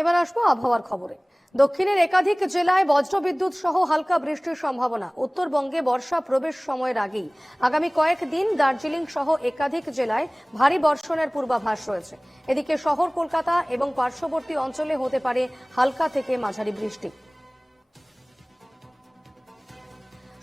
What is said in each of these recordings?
এবার আসব আবহাওয়ার খবরে। দক্ষিণের একাধিক জেলায় বজ্রবিদ্যুৎ সহ হালকা বৃষ্টির সম্ভাবনা। উত্তরবঙ্গে বর্ষা প্রবেশ সময়ের আগেই। আগামী কয়েকদিন দার্জিলিং সহ একাধিক জেলায় ভারী বর্ষণের পূর্বাভাস রয়েছে। এদিকে শহর কলকাতা এবং পার্শ্ববর্তী অঞ্চলে হতে পারে হালকা থেকে মাঝারি বৃষ্টি।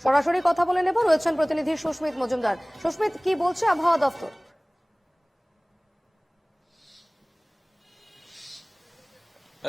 সরাসরি কথা বলে নেব, রয়েছেন প্রতিনিধি সুস্মিত মজুমদার। সুস্মিত, কি বলছে আবহাওয়া দপ্তর?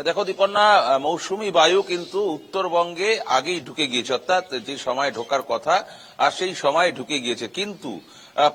দেখো দীপন্না মৌসুমী বায়ু কিন্তু উত্তরবঙ্গে আগেই ঢুকে গিয়েছে, অর্থাৎ যে সময় ঢোকার কথা, আর সেই সময় ঢুকে গিয়েছে। কিন্তু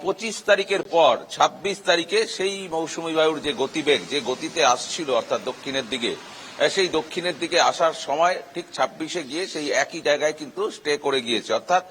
পঁচিশ তারিখের পর ২৬ তারিখে সেই মৌসুমী বায়ুর যে গতিবেগ, যে গতিতে আসছিল, অর্থাৎ দক্ষিণের দিকে সেই দক্ষিণের দিকে আসার সময় ঠিক ছাব্বিশে গিয়ে সেই একই জায়গায় কিন্তু স্টে করে গিয়েছে। অর্থাৎ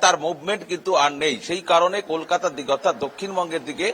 তার মুভমেন্ট কিন্তু আর নেই। সেই কারণে কলকাতার দিকে অর্থাৎ দক্ষিণবঙ্গের দিকে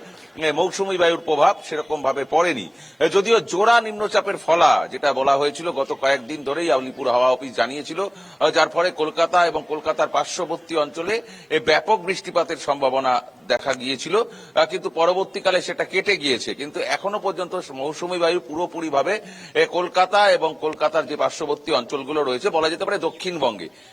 মৌসুমী বায়ুর প্রভাব সেরকম ভাবে পড়েনি যদিও জোড়া নিম্নচাপের ফলা যেটা বলা হয়েছিল গত কয়েকদিন ধরেই আলিপুর হাওয়া অফিস জানিয়েছিল যার ফলে কলকাতা এবং কলকাতার পার্শ্ববর্তী অঞ্চলে ব্যাপক বৃষ্টিপাতের সম্ভাবনা দেখা গিয়েছিল। কিন্তু পরবর্তীকালে সেটা কেটে গিয়েছে। কিন্তু এখনও পর্যন্ত মৌসুমী বায়ু পুরোপুরিভাবে এ, কলকাতা এবং কলকাতার যে পার্শ্ববর্তী অঞ্চলগুলো রয়েছে, বলা যেতে পারে দক্ষিণবঙ্গে।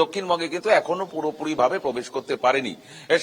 দক্ষিণবঙ্গে কিন্তু এখনও পুরোপুরিভাবে প্রবেশ করতে পারেনি।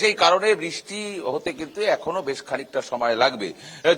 সেই কারণে বৃষ্টি হতে কিন্তু এখনও বেশ খানিকটা সময় লাগবে।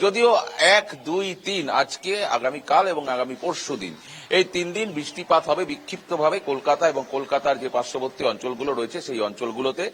যদিও এক, দুই, তিন আজকে আগামীকাল এবং আগামী পরশু দিন, এই তিন দিন বৃষ্টিপাত হবে বিক্ষিপ্তভাবে কলকাতা এবং কলকাতার যে পার্শ্ববর্তী অঞ্চলগুলো রয়েছে, সেই অঞ্চলগুলোতে।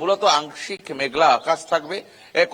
মূলত আংশিক মেঘলা আকাশ থাকবে।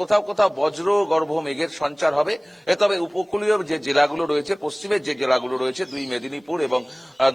কোথাও কোথাও বজ্র গর্ভ মেঘের সঞ্চার হবে। তবে উপকূলীয় যে জেলাগুলো রয়েছে, পশ্চিমের যে জেলাগুলো রয়েছে দুই মেদিনীপুর এবং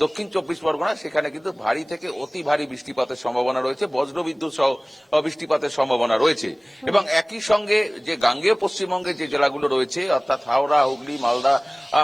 দক্ষিণ চব্বিশ পরগনা। সেখানে কিন্তু ভারী থেকে অতি ভারী বৃষ্টিপাতের সম্ভাবনা রয়েছে। বজ্রবিদ্যুৎ সহ বৃষ্টিপাতের সম্ভাবনা রয়েছে। এবং একই সঙ্গে যে গাঙ্গেয় পশ্চিমবঙ্গের যে জেলাগুলো রয়েছে অর্থাৎ হাওড়া হুগলি মালদা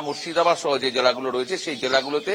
মুর্শিদাবাদ সহ যে জেলাগুলো রয়েছে সেই জেলাগুলোতে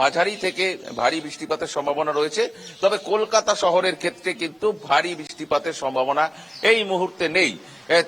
মাঝারি থেকে ভারী বৃষ্টিপাতের সম্ভাবনা রয়েছে। তবে কলকাতা শহরের ক্ষেত্রে কিন্তু ভারী বৃষ্টিপাতের সম্ভাবনা এই মুহূর্তে নেই।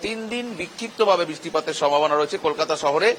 তিন দিন বিক্ষিপ্তভাবে বৃষ্টিপাতের সম্ভাবনা রয়েছে কলকাতা শহরে।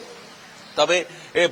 তবে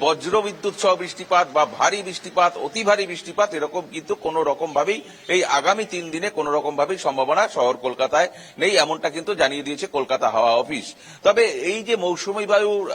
বজ্র বিদ্যুৎ সহ বৃষ্টিপাত বা ভারী বৃষ্টিপাত, অতি ভারী বৃষ্টিপাত এরকম কিন্তু কোনো রকম ভাবেই এই আগামী তিন দিনে কোনো রকম ভাবেই সম্ভাবনা শহর কলকাতায় নেই এমনটা কিন্তু জানিয়ে দিয়েছে কলকাতা হাওয়া অফিস। তবে এই যে মৌসুমী বায়ুর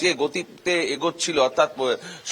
যে গতিতে এগোচ্ছিল, অর্থাৎ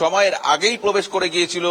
সময়ের আগেই প্রবেশ করে গিয়েছিল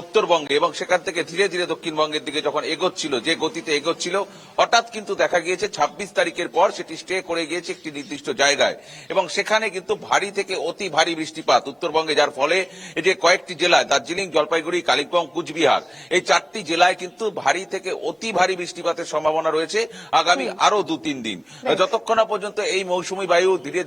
উত্তরবঙ্গে এবং সেখান থেকে ধীরে ধীরে দক্ষিণবঙ্গের দিকে যখন এগোচ্ছিল, যে গতিতে এগোচ্ছিল, হঠাৎ কিন্তু দেখা গিয়েছে ছাব্বিশ তারিখের পর সেটি স্টে করে গিয়েছে একটি নির্দিষ্ট জায়গায়। এবং সেখানে কিন্তু ভারী থেকে অতি ভারী বৃষ্টিপাত। উত্তরবঙ্গে যার ফলে যে কয়েকটি জেলায় দার্জিলিং জলপাইগুড়ি কালিম্পং কুচবিহার এই চারটি জেলায় কিন্তু ভারী থেকে অতি ভারী বৃষ্টিপাতের সম্ভাবনা রয়েছে আগামী আরও দু তিন দিন। যতক্ষণ না পর্যন্ত এই মৌসুমী বায়ু ধীরে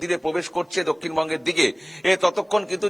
ধীরে প্রবেশ করছে দক্ষিণবঙ্গের দিকে এ ততক্ষণ কিন্তু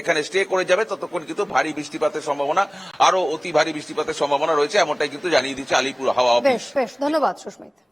এখানে স্টে করে যাবে ততক্ষণ কিন্তু ভারী বৃষ্টিপাতের সম্ভাবনা আরও অতি ভারী বৃষ্টিপাতের সম্ভাবনা রয়েছে এমনটাই কিন্তু জানিয়ে দিচ্ছে আলিপুর হাওয়া অফিস ধন্যবাদ সুস্মিত।